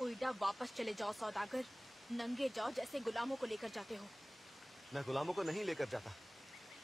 उइडा वापस चले जाओ सौदागर। नंगे जाओ जैसे गुलामों को लेकर जाते हो। मैं गुलामों को नहीं लेकर जाता।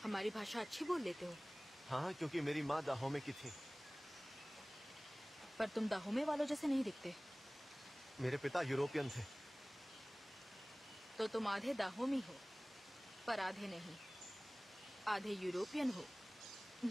हमारी भाषा अच्छी बोल लेते हो। हाँ क्योंकि मेरी माँ दाहोमे की थी। पर तुम दाहोमे वालों जैसे नहीं दिखते। मेरे पिता यूरोपियन थे। तो तुम आधे दाहोमी हो पर आधे नहीं। आधे यूरोपियन हो।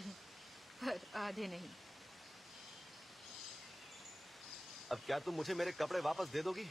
पर आधे नहीं। अब क्या तुम मुझे मेरे कपड़े वापस दे दोगी?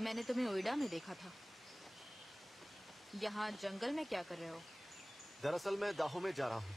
मैंने तुम्हें ओइडा में देखा था। यहाँ जंगल में क्या कर रहे हो? दरअसल मैं दाहो में जा रहा हूँ।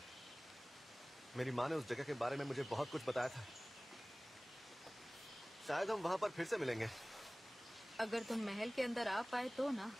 मेरी माँ ने उस जगह के बारे में मुझे बहुत कुछ बताया था। शायद हम वहाँ पर फिर से मिलेंगे। अगर तुम महल के अंदर आ पाए तो ना।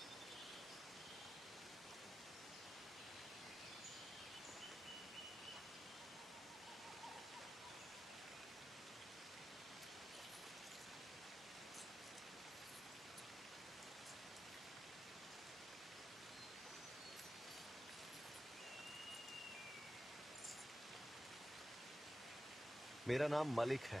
मेरा नाम मलिक है।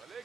मलिक?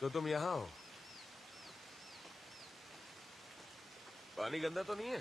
तो तुम यहाँ हो? पानी गंदा तो नहीं है?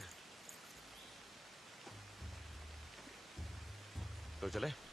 तो चले।